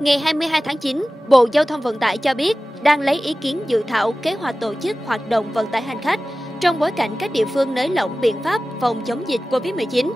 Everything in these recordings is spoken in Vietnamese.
Ngày 22 tháng 9, Bộ Giao thông Vận tải cho biết đang lấy ý kiến dự thảo kế hoạch tổ chức hoạt động vận tải hành khách trong bối cảnh các địa phương nới lỏng biện pháp phòng chống dịch COVID-19.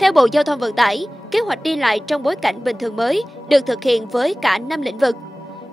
Theo Bộ Giao thông Vận tải, kế hoạch đi lại trong bối cảnh bình thường mới được thực hiện với cả 5 lĩnh vực.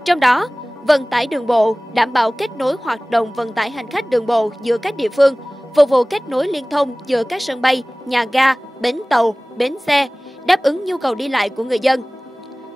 Trong đó, vận tải đường bộ đảm bảo kết nối hoạt động vận tải hành khách đường bộ giữa các địa phương, phục vụ kết nối liên thông giữa các sân bay, nhà ga, bến tàu, bến xe, đáp ứng nhu cầu đi lại của người dân.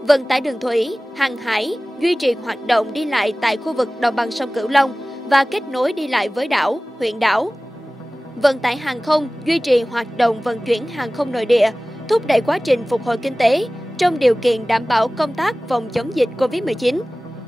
Vận tải đường thủy, hàng hải duy trì hoạt động đi lại tại khu vực đồng bằng sông Cửu Long và kết nối đi lại với đảo, huyện đảo. Vận tải hàng không duy trì hoạt động vận chuyển hàng không nội địa, thúc đẩy quá trình phục hồi kinh tế trong điều kiện đảm bảo công tác phòng chống dịch COVID-19.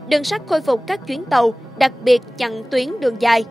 Đường sắt khôi phục các chuyến tàu, đặc biệt chặn tuyến đường dài.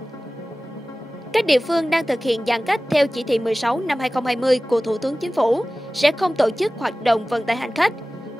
Các địa phương đang thực hiện giãn cách theo chỉ thị 16 năm 2020 của Thủ tướng Chính phủ sẽ không tổ chức hoạt động vận tải hành khách.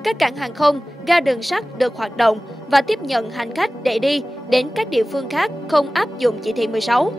Các cảng hàng không, ga đường sắt được hoạt động và tiếp nhận hành khách để đi đến các địa phương khác không áp dụng chỉ thị 16.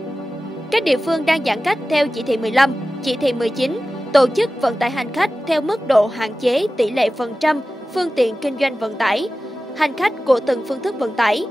Các địa phương đang giãn cách theo chỉ thị 15, chỉ thị 19, tổ chức vận tải hành khách theo mức độ hạn chế tỷ lệ phần trăm phương tiện kinh doanh vận tải, hành khách của từng phương thức vận tải.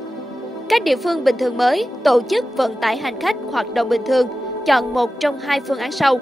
Các địa phương bình thường mới tổ chức vận tải hành khách hoạt động bình thường, chọn một trong hai phương án sau.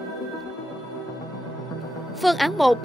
Phương án 1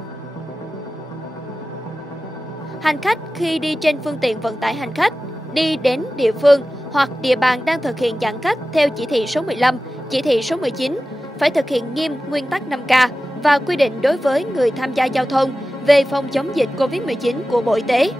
Hành khách khi đi trên phương tiện vận tải hành khách, đi đến địa phương hoặc địa bàn đang thực hiện giãn cách theo chỉ thị số 15, chỉ thị số 19, phải thực hiện nghiêm nguyên tắc 5K và quy định đối với người tham gia giao thông về phòng chống dịch COVID-19 của Bộ Y tế.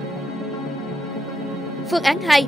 Phương án 2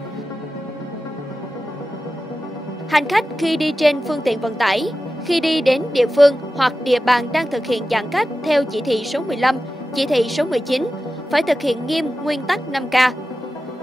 Hành khách khi đi trên phương tiện vận tải, khi đi đến địa phương hoặc địa bàn đang thực hiện giãn cách theo chỉ thị số 15, chỉ thị số 19, phải thực hiện nghiêm nguyên tắc 5K,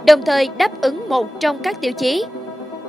đồng thời đáp ứng một trong các tiêu chí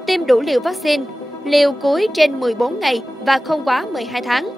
tiêm đủ liều vaccine, liều cuối trên 14 ngày và không quá 12 tháng,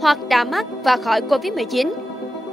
hoặc đã mắc và khỏi COVID-19,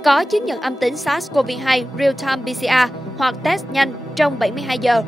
có chứng nhận âm tính SARS-CoV-2 real-time PCR hoặc test nhanh trong 72 giờ.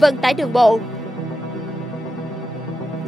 Vận tải đường bộ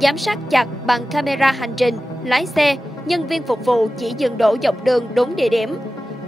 Giám sát chặt bằng camera hành trình, lái xe, nhân viên phục vụ chỉ dừng đổ dọc đường đúng địa điểm,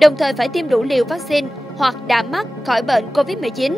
đồng thời phải tiêm đủ liều vaccine hoặc đã mắc khỏi bệnh COVID-19.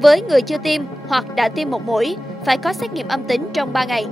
Với người chưa tiêm hoặc đã tiêm một mũi, phải có xét nghiệm âm tính trong 3 ngày.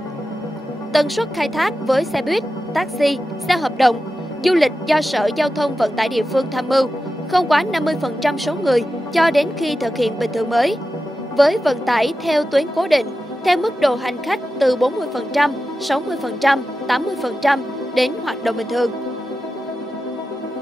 Tần suất khai thác với xe buýt, taxi, xe hợp đồng, du lịch do Sở Giao thông Vận tải địa phương tham mưu, không quá 50% số người cho đến khi thực hiện bình thường mới. Với vận tải theo tuyến cố định, theo mức độ hành khách từ 40%, 60%, 80% đến hoạt động bình thường.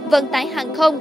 Vận tải hàng không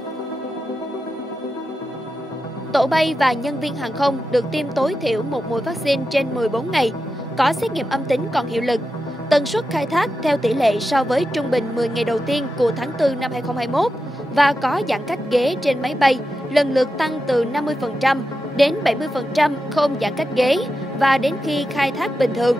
Tổ bay và nhân viên hàng không được tiêm tối thiểu một mũi vaccine trên 14 ngày, có xét nghiệm âm tính còn hiệu lực. Tần suất khai thác theo tỷ lệ so với trung bình 10 ngày đầu tiên của tháng 4 năm 2021 và có giãn cách ghế trên máy bay lần lượt tăng từ 50% đến 70% không giãn cách ghế và đến khi khai thác bình thường.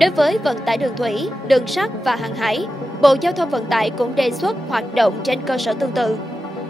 Đối với vận tải đường thủy, đường sắt và hàng hải, Bộ Giao thông Vận tải cũng đề xuất hoạt động trên cơ sở tương tự.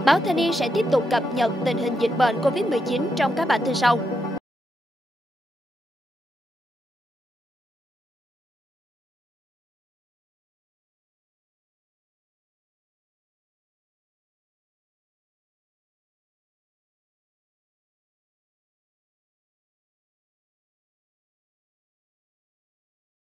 Báo Thanh niên sẽ tiếp tục cập nhật tình hình dịch bệnh COVID-19 trong các bản tin sau.